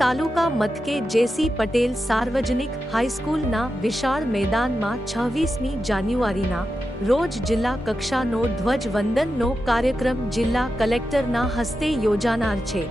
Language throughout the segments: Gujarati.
તાલુકા મથકે જેસી પટેલ સાર્વજનિક હાઈસ્કૂલના વિશાળ મેદાનમાં છવ્વીસમી જાન્યુઆરીના રોજ જિલ્લા કક્ષાનો ધ્વજવંદનનો કાર્યક્રમ જિલ્લા કલેક્ટરના હસ્તે યોજાનાર છે.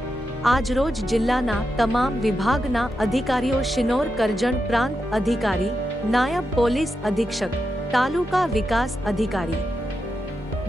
આજરોજ જિલ્લાના તમામ વિભાગના અધિકારીઓ શિનોર કરજણ પ્રાંત અધિકારી, નાયબ પોલીસ અધિક્ષક, તાલુકા વિકાસ અધિકારી.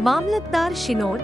મામલતદાર શિનોર,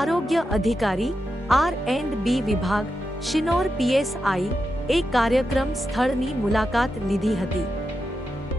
આરોગ્ય અધિકારી, આર એન્ડ બી વિભાગ શિનોર પીએસઆઈ એ કાર્યક્રમ સ્થળની મુલાકાત લીધી હતી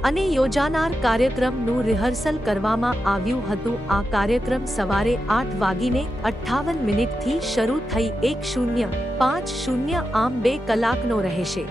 અને યોજાનાર કાર્યક્રમનું રિહર્સલ કરવામાં આવ્યું હતું. આ કાર્યક્રમ સવારે આઠ વાગીને અઠ્ઠાવન મિનિટથી શરૂ થઈ એક શૂન્ય પાંચ શૂન્ય આમ બે કલાકનો રહેશે.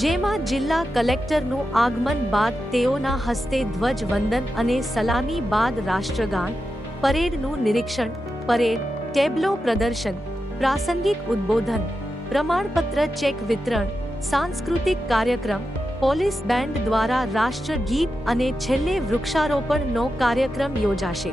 જેમાં જિલ્લા કલેક્ટરનું આગમન બાદ તેઓના હસ્તે ધ્વજવંદન અને સલામી બાદ રાષ્ટ્રગાન, પરેડનું નિરીક્ષણ, પરેડ, ટેબ્લો પ્રદર્શન પ્રાસંગિક ઉદ્બોધન, પ્રમાણપત્ર ચેક વિતરણ, સાંસ્કૃતિક કાર્યક્રમ, પોલીસ બેન્ડ દ્વારા રાષ્ટ્રગીત અને છેલ્લે વૃક્ષારોપણનો કાર્યક્રમ યોજાશે.